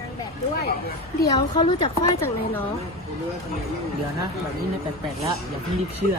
นางแบบด้วย เดี๋ยวเขารู้จักฝ้ายจากไหนเนาะเดี๋ยวนะแบบนี้เนแปลกๆแล้วอย่าเพิ่งรีบเชื่อ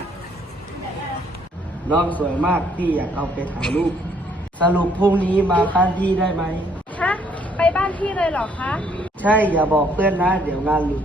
น้องสวยมากพี่อยากเอาไปถ่ายรูป สรุปพรุ่งนี้มาบ้านพี่ได้ไหม ฮะ ไปบ้านพี่เลยเหรอคะ ใช่อย่าบอกเพื่อนนะ เดี๋ยวงานหลุด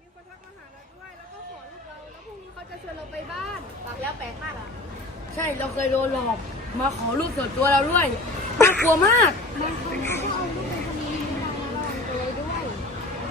มีคนทักาหาเราด้วย แล้วก็ขอรูปเรา แล้วพรุ่นี้เขาจะชวนเราไปบ้านบอกแล้วแปลกมากอะใช่เราเคยโดนหลอก มาขอรูปส่วนตัวเราด้วยน่ากลัวมาก บางคนเขเอารูปไ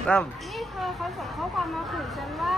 ตั้มนี่เธอเขาส่งข้อความมาขู่ฉันว่า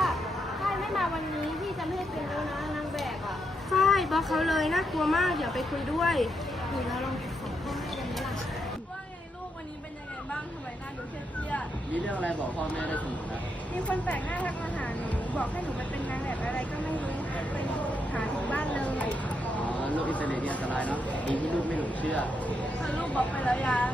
ถ้าไม่มาวันนี้พี่จะไม่ให้เป็นแล้วนะนางแบบอะ ใช่บอกเขาเลยน่ากลัวมากเดี๋ยวไปคุยด้วยหรือเราลองขอพ่อแม่กันไหมล่ะว่าไงลูกวันนี้เป็นยังไงบ้างทำไมหน้าดูเครียดมีเรื่องอะไรบอกพ่อแม่ได้เสมอนะมีคนแปลกหน้าทักมาหาหนูบอกให้หนูไปเป็นนางแบบอะไรก็ไม่รู้ให้ไปหาถึงบ้านเลยอ๋อโลกอินเทอร์เน็ตนี่อันตรายเนาะดีที่ลูกไม่หลงเชื่อๆถ้าลูกบอกไปแล้วยัง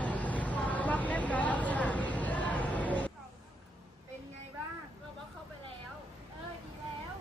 บอกเรียบร้อยแล้วค่ะ เป็นไงบ้างเราบอกเข้าไปแล้ว เออดีแล้ว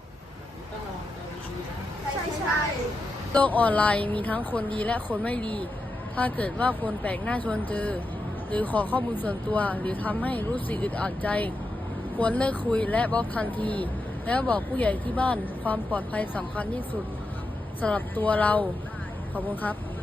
ใช่ใช่ โลกออนไลน์มีทั้งคนดีและคนไม่ดี ถ้าเกิดว่าคนแปลกหน้าชวนเจอ หรือขอข้อมูลส่วนตัว หรือทำให้รู้สึกอึดอัดใจ ควรเลิกคุยและบล็อกทันที แล้วบอกผู้ใหญ่ที่บ้านความปลอดภัยสำคัญที่สุดสำหรับตัวเรา ขอบคุณครับ